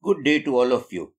Good day to all of you.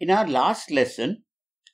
In our last lesson,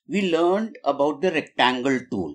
we learned about the rectangle tool.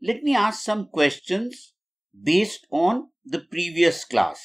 Let me ask some questions based on the previous class.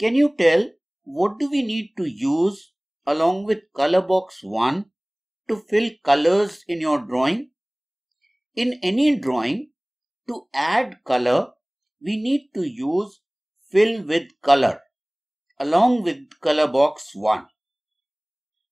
Can you tell what do we need to use along with color box 1 to fill colors in your drawing? In any drawing, to add color, we need to use fill with color along with color box 1.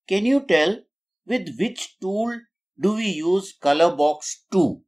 Can you tell with which tool do we use color box 2?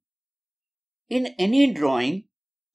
In any drawing,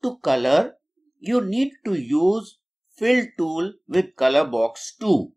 to color, you need to use fill tool with color box 2.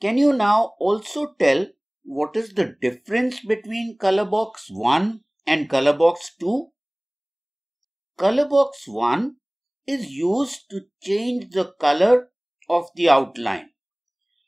Can you now also tell what is the difference between color box 1 and color box 2? Color box 1 is used to change the color of the outline,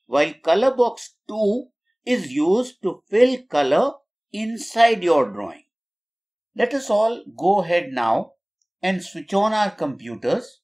while color box 2 is used to fill color inside your drawing. Let us all go ahead now and switch on our computers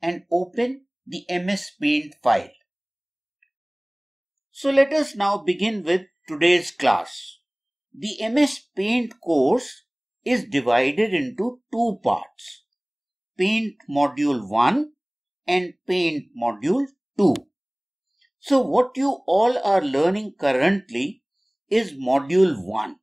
and open the MS Paint file. So let us now begin with today's class. The MS Paint course is divided into two parts. Paint Module 1 and Paint Module 2. So what you all are learning currently is Module 1.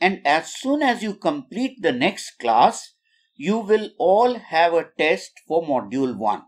And as soon as you complete the next class, you will all have a test for Module 1.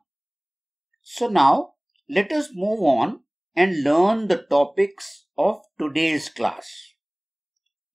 So now let us move on and learn the topics of today's class.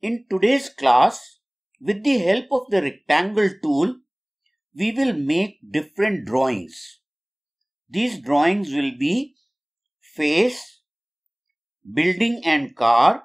In today's class, with the help of the rectangle tool, we will make different drawings. These drawings will be face, building and car,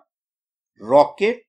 rocket.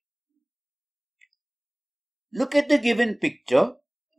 Look at the given picture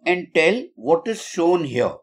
and tell what is shown here.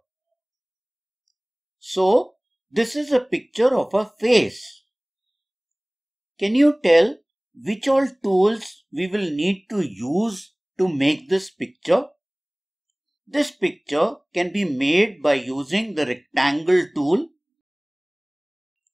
So, this is a picture of a face. Can you tell which all tools we will need to use to make this picture? This picture can be made by using the rectangle tool,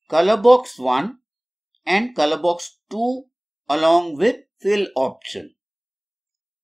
color box 1 and color box 2 along with fill option.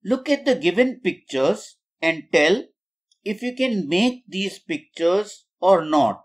Look at the given pictures and tell if you can make these pictures or not.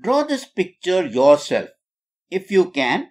Draw this picture yourself if you can.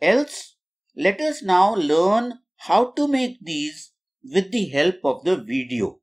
Else, let us now learn how to make these with the help of the video.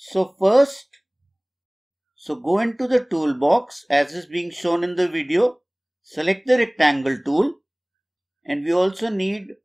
So first, so go into the toolbox as is being shown in the video. Select the rectangle tool and we also need,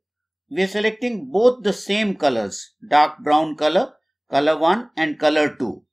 we are selecting both the same colors, dark brown color, color 1 and color 2.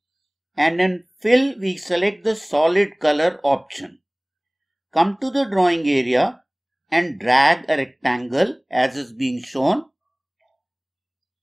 And in fill, we select the solid color option. Come to the drawing area and drag a rectangle as is being shown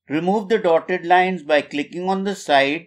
Remove the dotted lines by clicking on the side.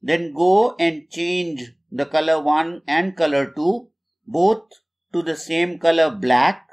Then go and change the color 1 and color 2 both to the same color black.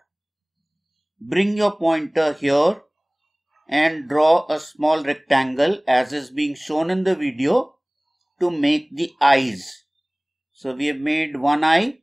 Bring your pointer here and draw a small rectangle as is being shown in the video to make the eyes. So we have made one eye.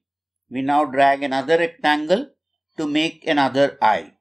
We now drag another rectangle to make another eye.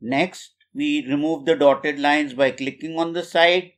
Next, we remove the dotted lines by clicking on the side.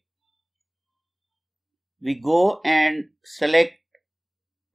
We go and select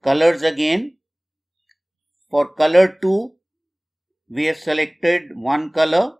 colors again. For color 2, we have selected one color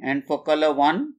and for color 1,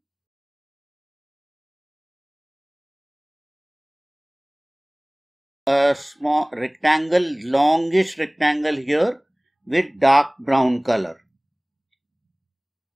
a small rectangle, longish rectangle here with dark brown color.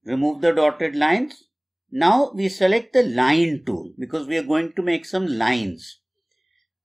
Remove the dotted lines. Now we select the line tool because we are going to make some lines.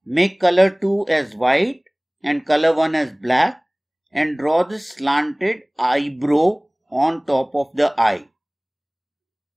Make color 2 as white and color 1 as black and draw the slanted eyebrow on top of the eye.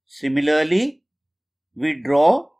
Similarly, we draw,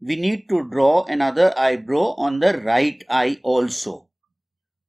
we need to draw another eyebrow on the right eye also.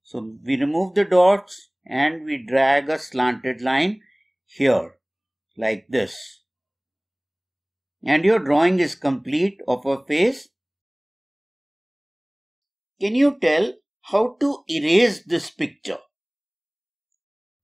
So we remove the dots and we drag a slanted line here like this. And your drawing is complete of a face. Can you tell how to erase this picture.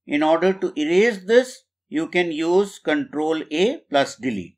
In order to erase this, you can use Ctrl A plus delete.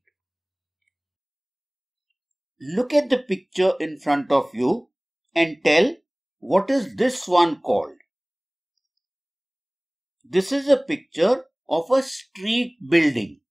Look at the picture in front of you and tell what is this one called. This is a picture of a street building.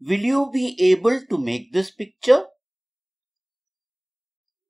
Will you be able to make this picture?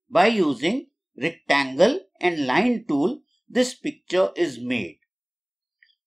By using rectangle and line tool, this picture is made.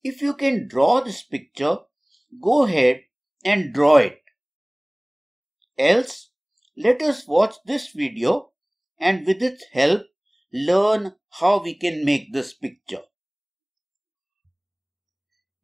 If you can draw this picture, go ahead and draw it. Else, let us watch this video and with its help, learn how we can make this picture.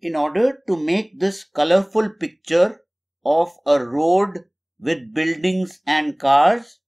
In order to make this colorful picture of a road with buildings and cars,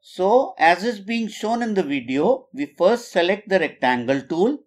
so as is being shown in the video, we first select the rectangle tool.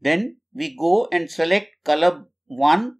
Then we go and select color 1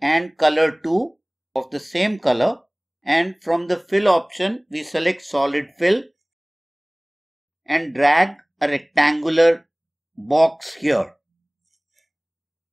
and color 2 of the same color. And from the fill option, we select solid fill and drag a rectangular box here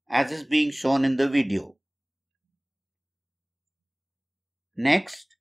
as is being shown in the video. Next,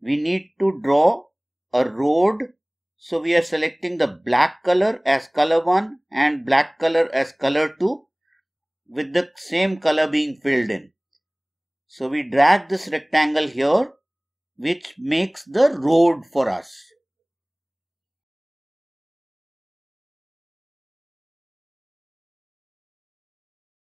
we need to draw a road. So we are selecting the black color as color 1 and black color as color 2 with the same color being filled in. So we drag this rectangle here which makes the road for us.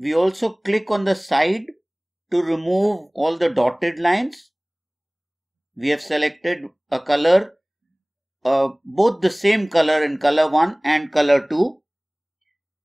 We also click on the side to remove all the dotted lines. We have selected a color, uh, both the same color in color 1 and color 2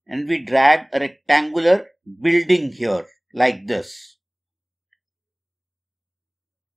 and we drag a rectangular building here like this.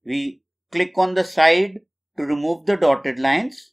We click on the side to remove the dotted lines.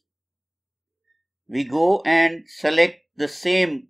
We go and select the same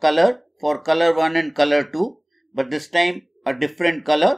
color for color 1 and color 2 but this time a different color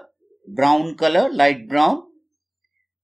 brown color light brown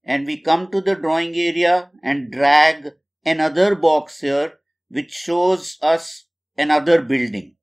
and we come to the drawing area and drag another box here which shows us another building.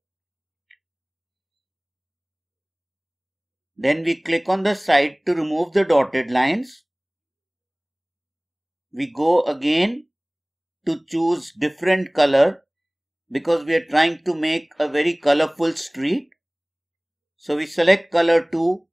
Then we click on the side to remove the dotted lines. We go again to choose different color because we are trying to make a very colorful street. So we select color 2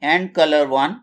and color 1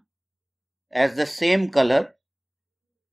as the same color.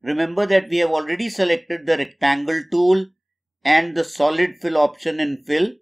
Remember that we have already selected the rectangle tool and the solid fill option in fill.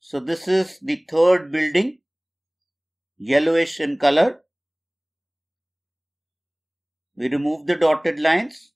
So this is the third building, yellowish in color. We remove the dotted lines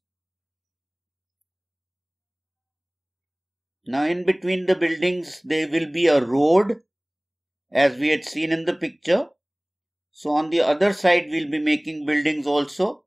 Now in between the buildings there will be a road as we had seen in the picture. So on the other side we'll be making buildings also.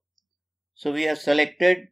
So we have selected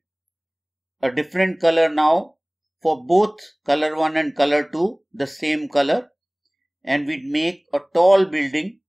a different color now for both color 1 and color 2 the same color and we'd make a tall building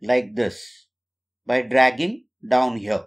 like this by dragging down here.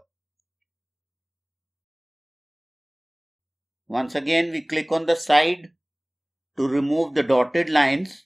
Once again we click on the side to remove the dotted lines,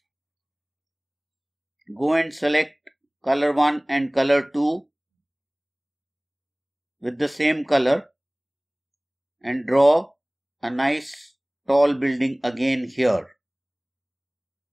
go and select color 1 and color 2 with the same color and draw a nice tall building again here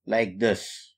like this.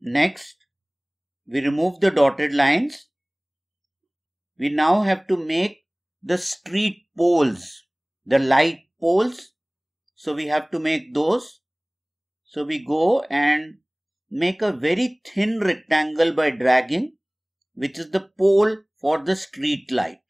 Next, we remove the dotted lines. We now have to make the street poles the light poles. So we have to make those. So we go and make a very thin rectangle by dragging, which is the pole for the street light.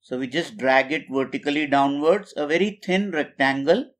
So we just drag it vertically downwards, a very thin rectangle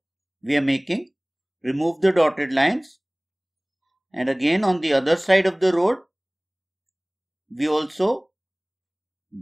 we are making. Remove the dotted lines. And again on the other side of the road, we also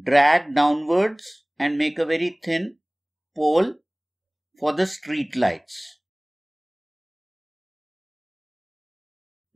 drag downwards and make a very thin pole for the street lights.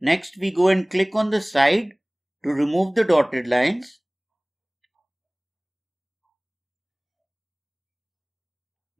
Next we go and click on the side to remove the dotted lines.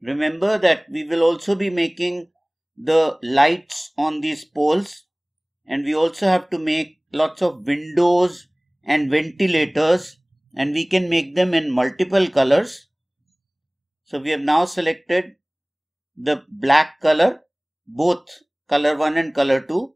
Remember that we will also be making the lights on these poles and we also have to make lots of windows and ventilators and we can make them in multiple colors. So we have now selected the black color, both color 1 and color 2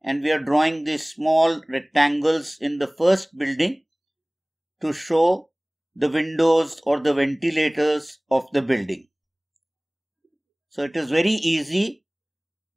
and we are drawing these small rectangles in the first building to show the windows or the ventilators of the building. So it is very easy.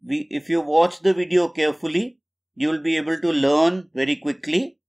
We, if you watch the video carefully, you will be able to learn very quickly.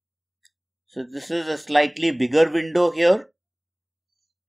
So this is a slightly bigger window here.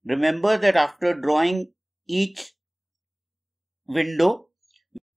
Remember that after drawing each window,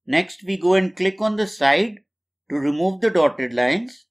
next we go and click on the side to remove the dotted lines.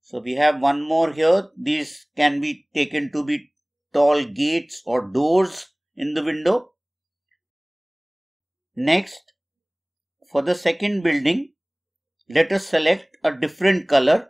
So we have one more here. These can be taken to be tall gates or doors in the window. Next, for the second building, let us select a different color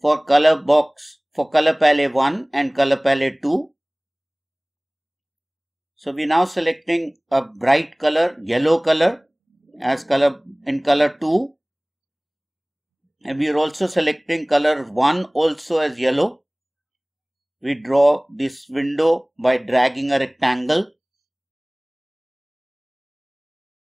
for color box for color palette 1 and color palette 2. So we now selecting a bright color, yellow color as color in color 2 and we are also selecting color 1 also as yellow. We draw this window by dragging a rectangle.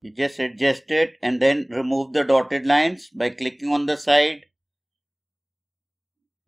You just adjust it and then remove the dotted lines by clicking on the side.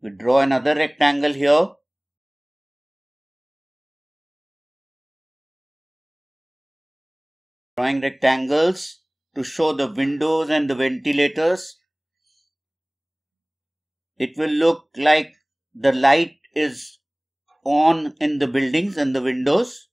We draw another rectangle here. Drawing rectangles to show the windows and the ventilators. It will look like the light is on in the buildings and the windows.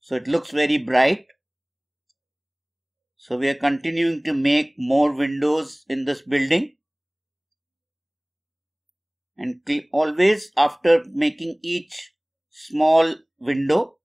So it looks very bright. So we are continuing to make more windows in this building. And always after making each small window,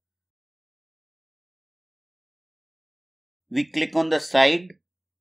we click on the side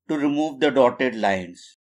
to remove the dotted lines.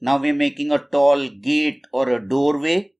Now we are making a tall gate or a doorway.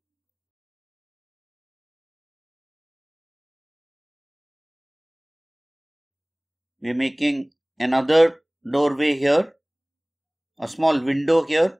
We are making another doorway here, a small window here,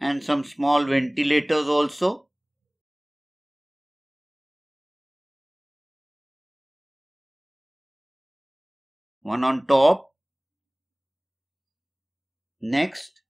and some small ventilators also. One on top. Next,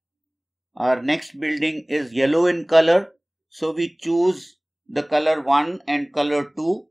our next building is yellow in color. So we choose the color 1 and color 2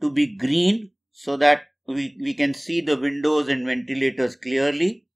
to be green so that we, we can see the windows and ventilators clearly.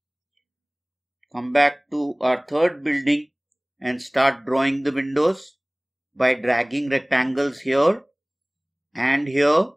Come back to our third building and start drawing the windows by dragging rectangles here and here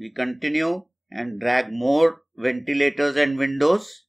We continue and drag more ventilators and windows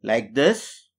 like this.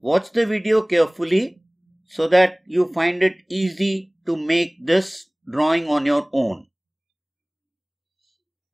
Watch the video carefully so that you find it easy to make this drawing on your own.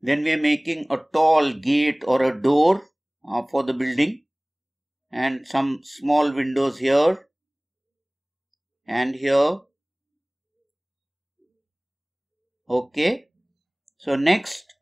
Then we are making a tall gate or a door uh, for the building and some small windows here and here. Okay. So next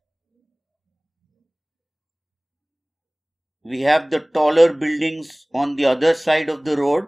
we have the taller buildings on the other side of the road.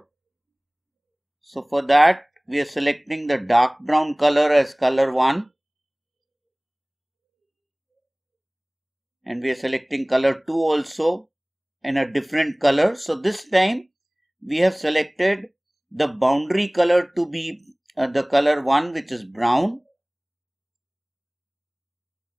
So for that we are selecting the dark brown color as color 1 and we are selecting color 2 also in a different color. So this time we have selected the boundary color to be uh, the color 1 which is brown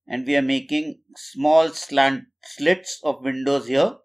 and we are making small slant slits of windows here.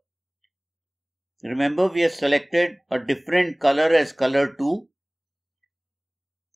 Remember we have selected a different color as color 2.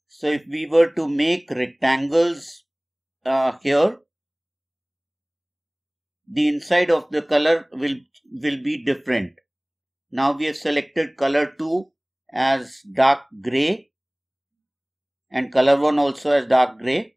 So if we were to make rectangles uh, here, the inside of the color will, will be different. Now we have selected color 2 as dark gray and color 1 also as dark gray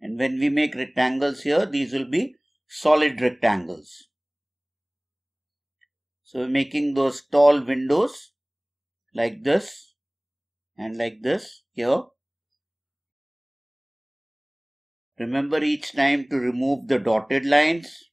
and when we make rectangles here these will be solid rectangles. So we're making those tall windows like this and like this here. Remember each time to remove the dotted lines.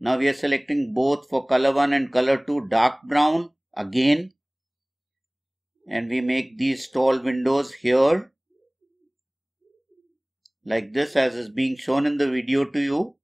Now we are selecting both for color 1 and color 2 dark brown again and we make these tall windows here like this as is being shown in the video to you.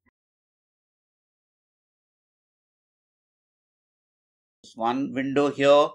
One window here.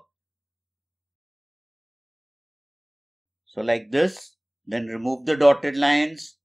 So like this, then remove the dotted lines.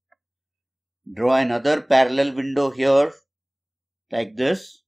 Draw another parallel window here like this.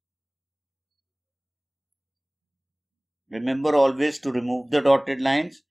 Remember always to remove the dotted lines.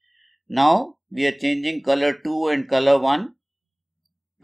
Now we are changing color 2 and color 1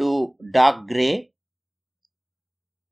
to dark gray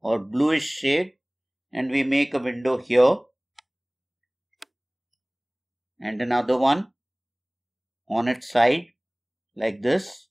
or bluish shade and we make a window here and another one on its side like this.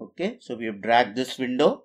Okay, so we have dragged this window.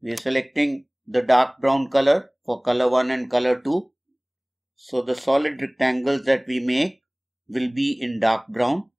We are selecting the dark brown color for color 1 and color 2 so the solid rectangles that we make will be in dark brown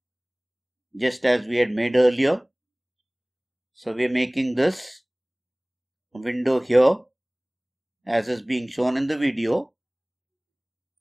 just as we had made earlier. So we are making this window here as is being shown in the video.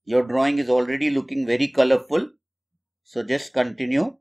Your drawing is already looking very colorful. So just continue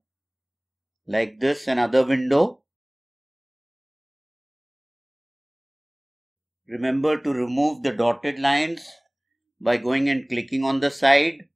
like this another window. Remember to remove the dotted lines by going and clicking on the side.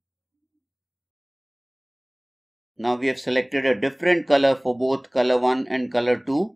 Now we have selected a different color for both color 1 and color 2.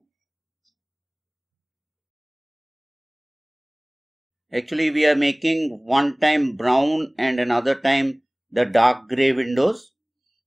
Actually we are making one time brown and another time the dark gray windows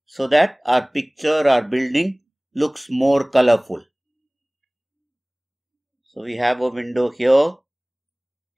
so that our picture, our building looks more colorful. So we have a window here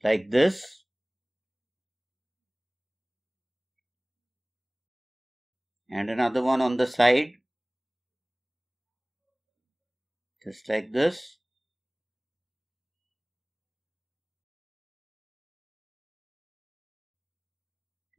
like this and another one on the side. Just like this.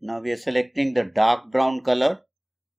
Now we are selecting the dark brown color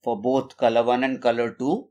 for both color 1 and color 2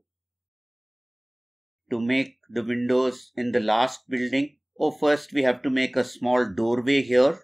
to make the windows in the last building. Oh first we have to make a small doorway here.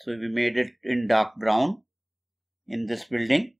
So we made it in dark brown in this building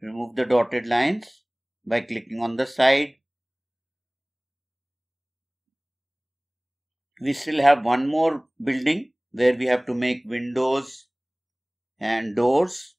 remove the dotted lines by clicking on the side. We still have one more building where we have to make windows and doors.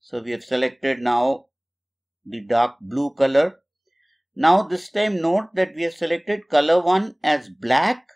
So we have selected now the dark blue color. Now this time note that we have selected color 1 as black.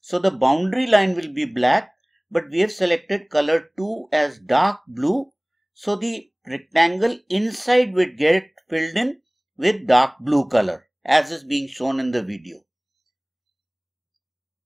So the boundary line will be black but we have selected color 2 as dark blue. So the rectangle inside will get filled in with dark blue color as is being shown in the video.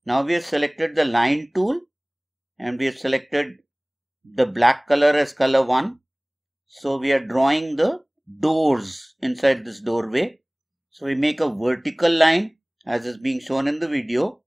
Now we have selected the line tool and we have selected the black color as color 1. So we are drawing the doors inside this doorway. So we make a vertical line as is being shown in the video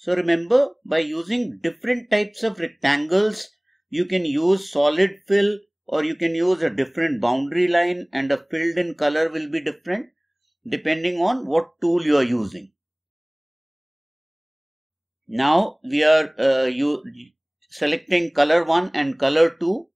So remember by using different types of rectangles, you can use solid fill or you can use a different boundary line and a filled in color will be different depending on what tool you are using. Now we are uh, you selecting color 1 and color 2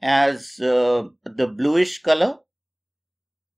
as uh, the bluish color.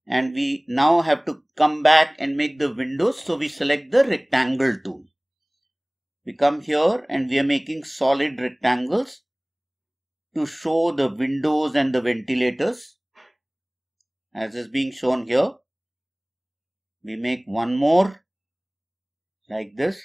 And we now have to come back and make the windows. So we select the rectangle tool we come here and we are making solid rectangles to show the windows and the ventilators as is being shown here. We make one more like this.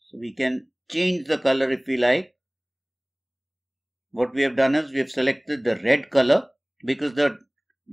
So we can change the color if we like. What we have done is we have selected the red color because the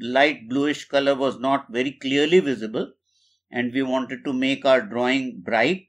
light bluish color was not very clearly visible and we wanted to make our drawing bright.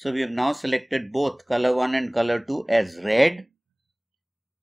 So we have now selected both color 1 and color 2 as red.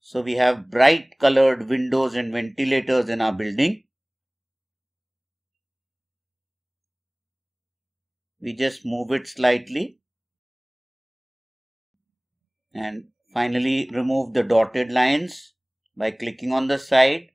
So we have bright colored windows and ventilators in our building. We just move it slightly and finally remove the dotted lines by clicking on the side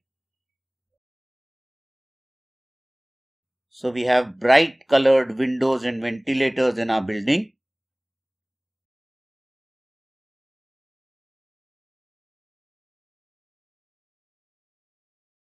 So we have bright colored windows and ventilators in our building.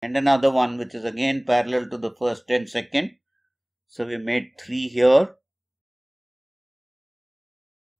And another one which is again parallel to the first and second. So we made three here.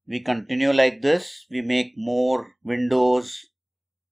We continue like this. We make more windows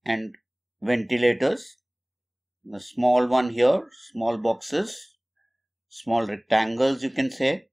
and ventilators. A small one here, small boxes small rectangles you can say.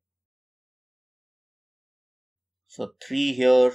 So 3 here.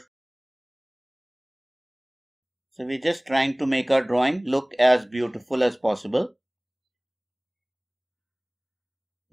So we're just trying to make our drawing look as beautiful as possible.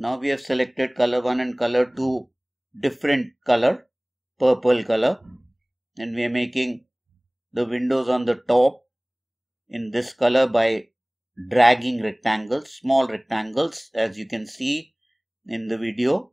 Now we have selected color 1 and color 2 different color, purple color and we are making the windows on the top in this color by dragging rectangles, small rectangles as you can see in the video.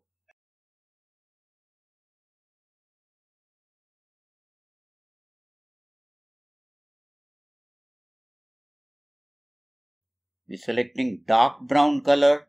We're selecting dark brown color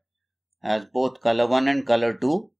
as both color 1 and color 2.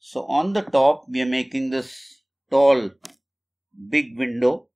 So on the top we are making this tall big window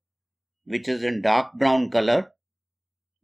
which is in dark brown color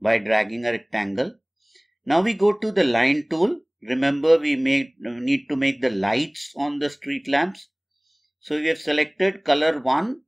by dragging a rectangle. Now we go to the line tool remember we made, need to make the lights on the street lamps. So we have selected color 1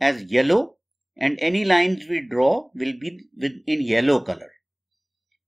as yellow and any lines we draw will be in yellow color.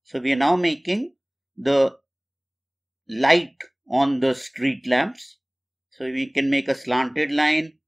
So we are now making the light on the street lamps. So we can make a slanted line,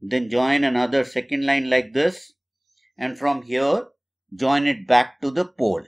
then join another second line like this and from here join it back to the pole.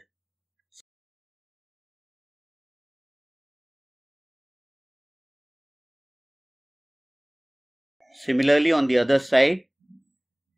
Similarly, on the other side,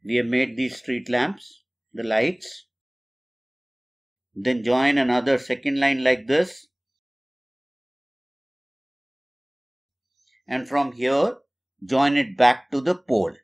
we have made these street lamps, the lights. Then join another second line like this. And from here, join it back to the pole.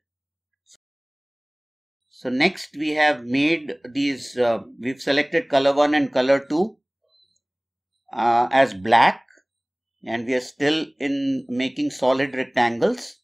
So next we have made these, uh, we've selected color 1 and color 2 uh, as black and we are still in making solid rectangles.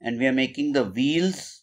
And we are making the wheels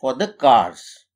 for the cars.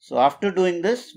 So after doing this,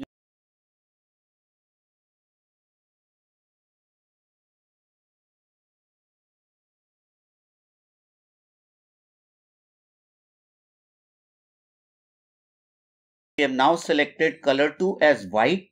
we have now selected color 2 as white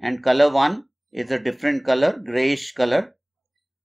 and color 1 is a different color, grayish color.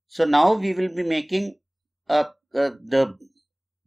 So now we will be making a, a, the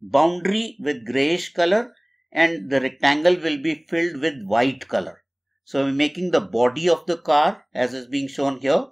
boundary with grayish color and the rectangle will be filled with white color. So we're making the body of the car as is being shown here.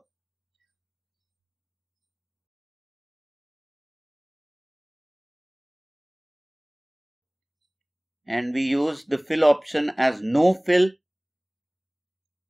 And we use the fill option as no fill.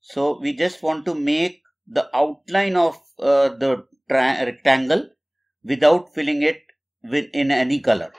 So we just want to make the outline of uh, the rectangle without filling it with in any color.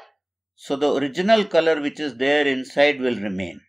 So the original color which is there inside will remain.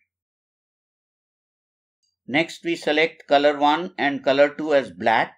Next we select color 1 and color 2 as black.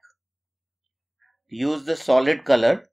Use the solid color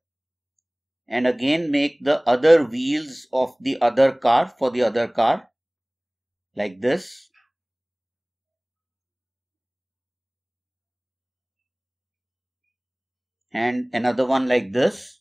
and again make the other wheels of the other car for the other car like this. And another one like this.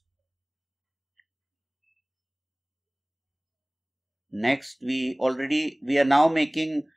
Next, we already, we are now making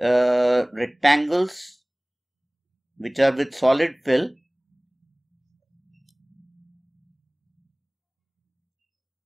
uh, rectangles which are with solid fill.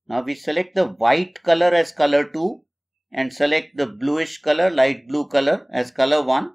Now we select the white color as color 2 and select the bluish color, light blue color as color 1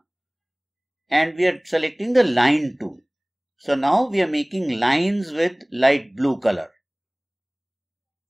and we are selecting the line tool. So now we are making lines with light blue color.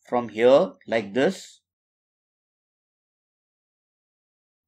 From here like this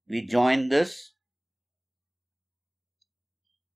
we join this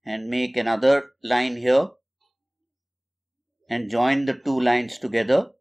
and make another line here and join the two lines together.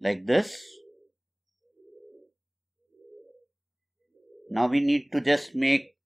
like this. Now we need to just make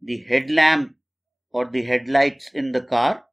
the headlamp or the headlights in the car.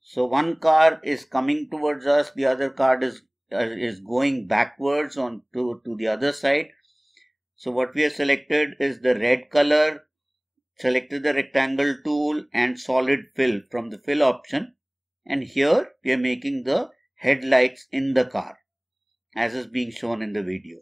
So one car is coming towards us, the other car is, uh, is going backwards on to, to the other side. So what we have selected is the red color, selected the rectangle tool and solid fill from the fill option. And here we are making the headlights in the car as is being shown in the video.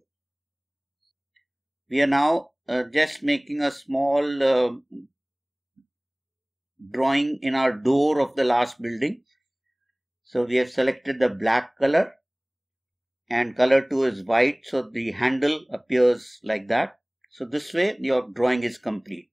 We are now uh, just making a small uh, drawing in our door of the last building. So we have selected the black color and color 2 is white so the handle appears like that. So this way your drawing is complete.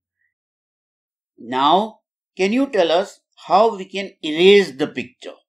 Now can you tell us how we can erase the picture?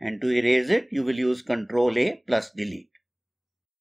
And to erase it you will use Ctrl A plus delete.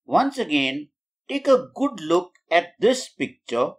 Once again take a good look at this picture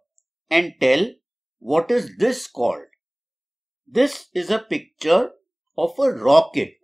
and tell what is this called. This is a picture of a rocket.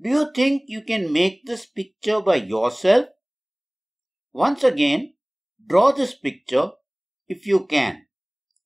Do you think you can make this picture by yourself? Once again, draw this picture if you can.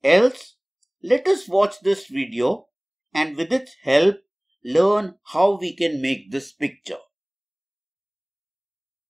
Else, let us watch this video and with its help, learn how we can make this picture.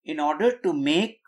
In order to make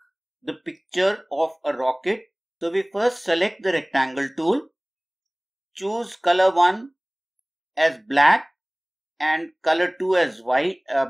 the picture of a rocket, so we first select the rectangle tool choose color 1 as black and color 2 as white uh,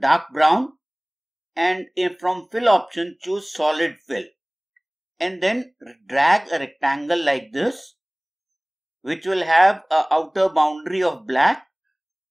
dark brown. And from fill option choose solid fill. And then drag a rectangle like this which will have a outer boundary of black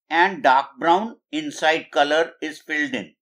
and dark brown inside color is filled in.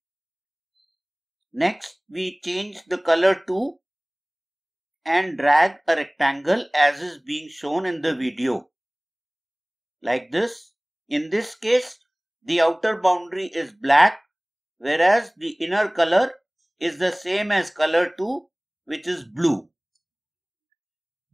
Next we change the color 2 and drag a rectangle as is being shown in the video. Like this. In this case, the outer boundary is black whereas the inner color is the same as color 2 which is blue.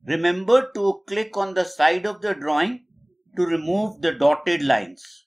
Remember to click on the side of the drawing to remove the dotted lines.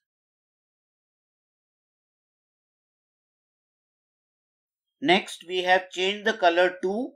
Next we have changed the color 2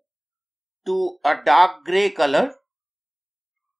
to a dark gray color.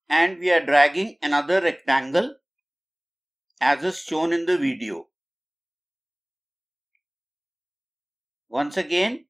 And we are dragging another rectangle as is shown in the video. Once again,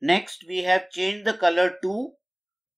next we have changed the color 2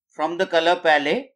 from the color palette.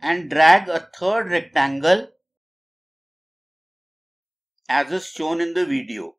And drag a third rectangle as is shown in the video.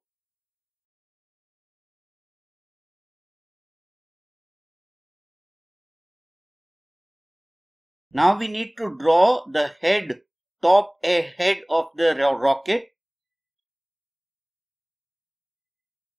Now we need to draw the head, top a head of the rocket.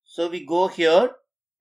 So we go here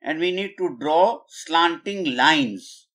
and we need to draw slanting lines.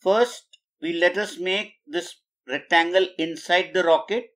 First, we let us make this rectangle inside the rocket.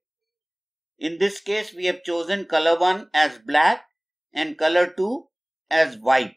In this case, we have chosen color 1 as black and color 2 as white.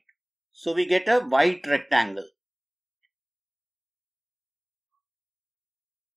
So we get a white rectangle.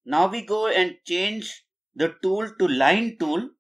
Now we go and change the tool to line tool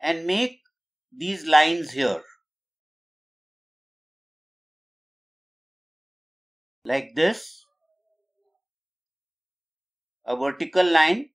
and make these lines here. Like this. A vertical line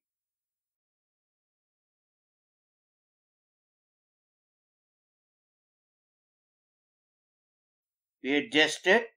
we adjust it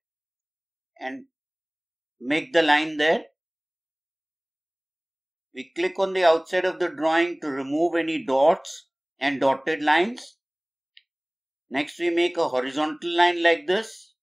and make the line there. We click on the outside of the drawing to remove any dots and dotted lines. Next we make a horizontal line like this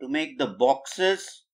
to make the boxes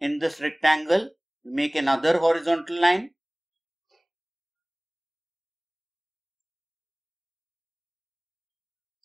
in this rectangle. We make another horizontal line.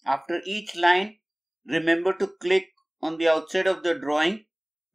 After each line, remember to click on the outside of the drawing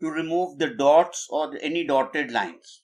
to remove the dots or any dotted lines.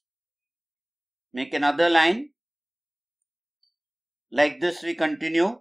Make another line. Like this we continue.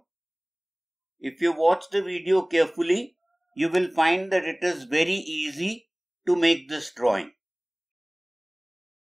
If you watch the video carefully, you will find that it is very easy to make this drawing.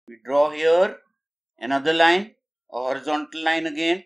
We draw here another line, a horizontal line again,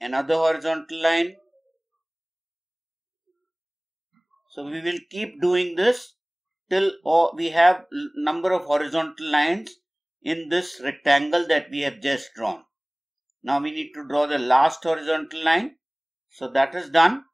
another horizontal line, So we will keep doing this till we have number of horizontal lines in this rectangle that we have just drawn. Now we need to draw the last horizontal line. So that is done.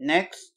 Next,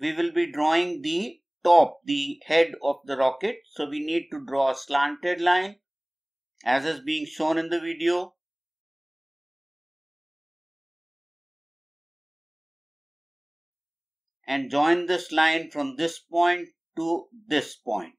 we will be drawing the top, the head of the rocket. So we need to draw a slanted line as is being shown in the video. and join this line from this point to this point.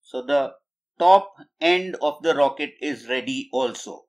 So the top end of the rocket is ready also.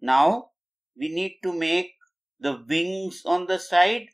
Now we need to make the wings on the side.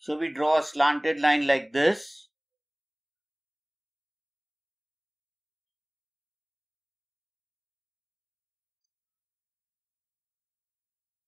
So we draw a slanted line like this.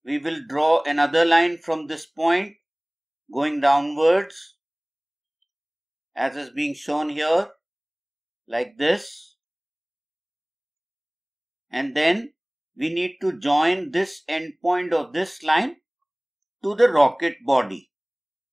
We will draw another line from this point going downwards as is being shown here like this. And then we need to join this end point of this line to the rocket body.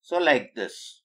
So like this.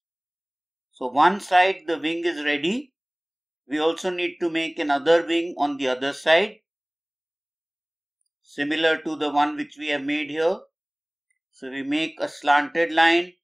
So one side the wing is ready. We also need to make another wing on the other side similar to the one which we have made here. So we make a slanted line.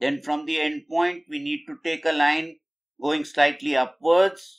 Then from the end point, we need to take a line going slightly upwards.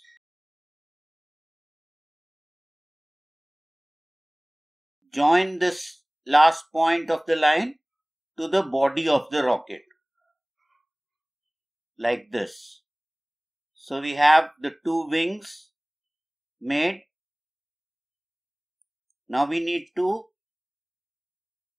Join this last point of the line to the body of the rocket. Like this. So we have the two wings made now we need to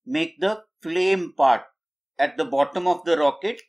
make the flame part at the bottom of the rocket.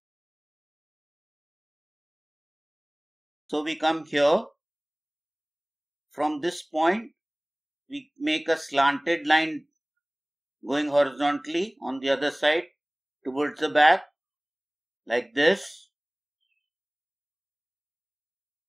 So we come here. From this point, we make a slanted line going horizontally on the other side towards the back like this.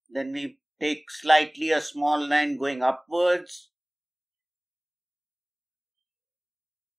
Then we take slightly a small line going upwards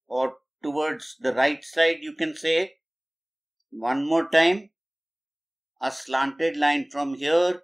or towards the right side you can say. One more time. A slanted line from here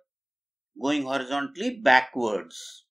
going horizontally backwards.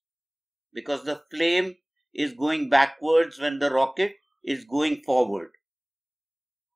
Because the flame is going backwards when the rocket is going forward.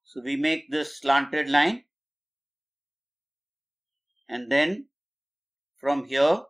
So we make this slanted line. And then from here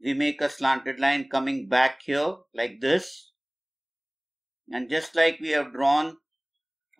we make a slanted line coming back here like this and just like we have drawn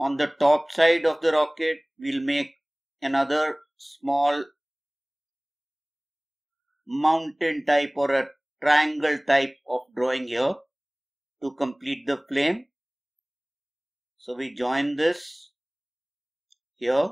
on the top side of the rocket we'll make another small mountain type or a triangle type of drawing here to complete the flame. So we join this here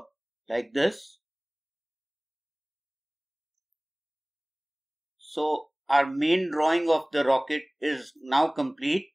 like this. So our main drawing of the rocket is now complete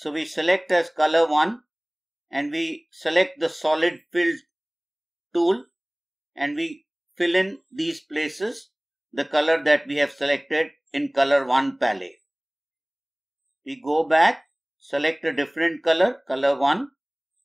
so we select as color 1 and we select the solid fill tool and we fill in these places the color that we have selected in color 1 palette. We go back, select a different color, color 1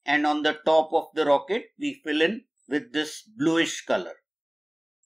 and on the top of the rocket we fill in with this bluish color.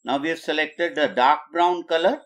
Now we have selected the dark brown color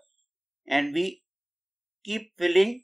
and we keep filling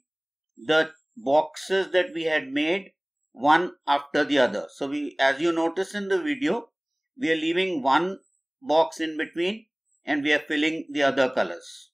the boxes that we had made one after the other. So we, as you notice in the video, we are leaving one box in between and we are filling the other colors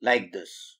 like this.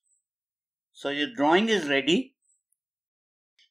So your drawing is ready.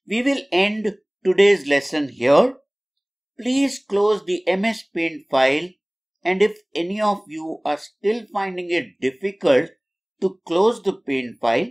We will end today's lesson here. Please close the MS Paint file and if any of you are still finding it difficult to close the paint file,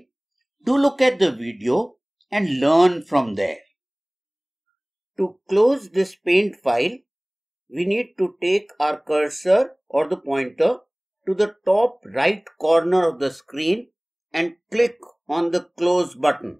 do look at the video and learn from there. To close this paint file, we need to take our cursor or the pointer to the top right corner of the screen and click on the close button.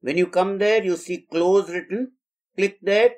When you come there, you see close written. Click there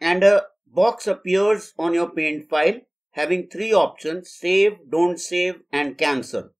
and a box appears on your paint file having three options save, don't save and cancel.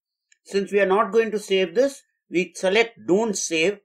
Since we are not going to save this, we select don't save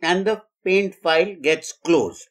and the paint file gets closed.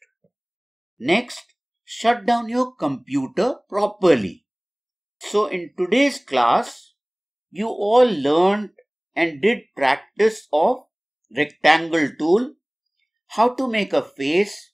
Next, shut down your computer properly. So in today's class, you all learned and did practice of rectangle tool, how to make a face,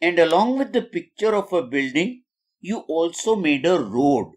and along with the picture of a building, you also made a road,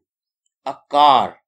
a car,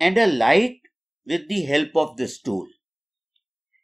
and a light with the help of this tool.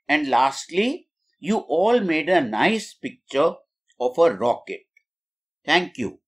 And lastly, you all made a nice picture of a rocket. Thank you.